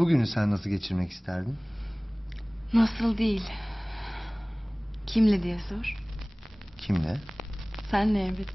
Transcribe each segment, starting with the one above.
Bugünü sen nasıl geçirmek isterdin? Nasıl değil? Kimle diye sor. Kimle? Senle evet.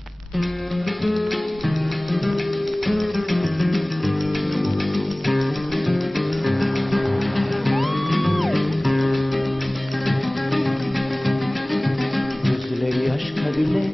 Gözleri aşka gülen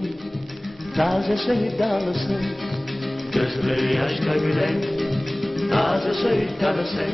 Taze sevdalısın Gözleri aşka gülen Taze sevdalısın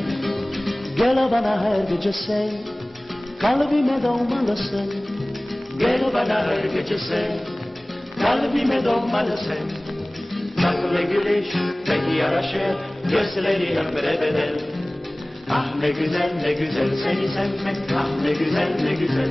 Gel bana her gece sen Kalbime dolmalısın. Gel bana her gece sen Kalbime dolmalısın. Tatlı gülüş pek yaraşır Gözleri ömre bedel. Ah ne güzel ne güzel seni sevmek Ah ne güzel ne güzel.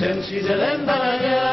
Sensiz elen bana ya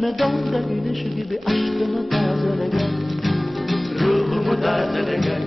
ömrüme dal da güneş gibi aşkımı tazele gel. Ruhumu tazele gel.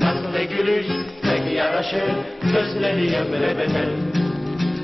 Tatlı gülüş pek yaraşır Gözleri ömre bedel.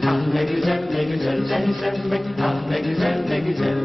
Ah ne güzel ne güzel seni sevmek Ah ne güzel ne güzel.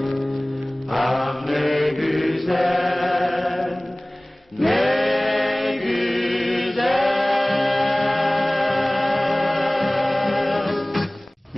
Ah ne güzel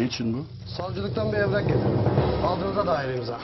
Niçin bu? Savcılıktan bir evrak getirdim. Aldığınıza dair imza.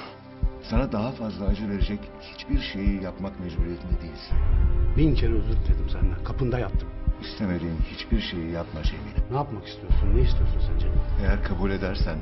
Sana daha fazla acı verecek hiçbir şeyi yapmak mecburiyetinde değilsin. Bin kere özür diledim senden. Kapında yattım. İstemediğin hiçbir şeyi yapma Cemil. Ne yapmak istiyorsun? Ne istiyorsun sen Cemil? Eğer kabul edersen...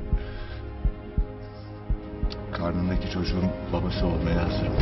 ...karnındaki çocuğun babası olmaya hazırım.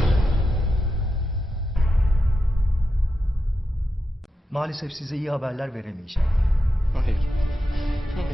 Maalesef size iyi haberler veremeyeceğim. Hayır.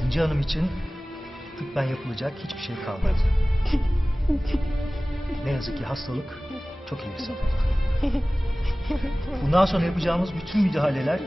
İnci Hanım için tıbben yapılacak hiçbir şey kalmadı. ne yazık ki hastalık çok ileri safhada. Bundan sonra yapacağımız bütün müdahaleler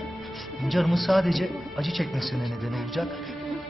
İnci Hanım'ın sadece acı çekmesine neden olacak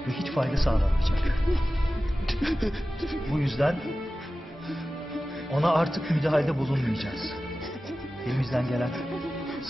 ve hiç fayda sağlamayacak. Bu yüzden ona artık müdahalede bulunmayacağız. Elimizden gelen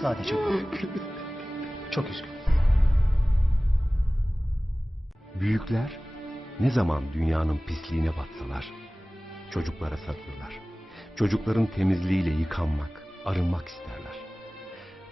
sadece bu. Çok üzgünüm. Büyükler ne zaman dünyanın pisliğine batsalar çocuklara sarılırlar. Çocukların temizliğiyle yıkanmak, arınmak isterler.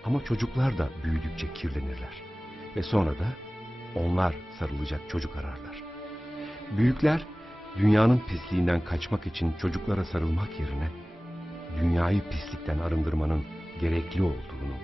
Ama çocuklar da büyüdükçe kirlenirler. Ve sonra da onlar sarılacak çocuk ararlar. Büyükler dünyanın pisliğinden kaçmak için çocuklara sarılmak yerine dünyayı pislikten arındırmanın gerekli olduğunu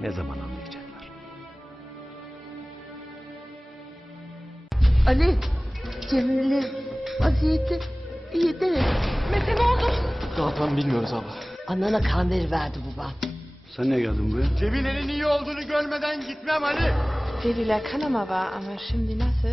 ne zaman anlayacaklar? Ali, Cemil'in vaziyeti iyi değil. Mete ne oldu? Anana kan verdi baban. Sen ne geldin buraya? Feriler kanama var ama şimdi nasıl?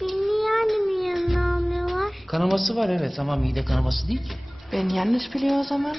Beni niye annemin yanına almıyorlar? Kanaması var evet ama mide kanaması değil ki. Ben yanlış biliyor o zaman.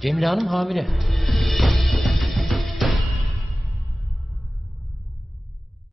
Cemile Hanım hamile.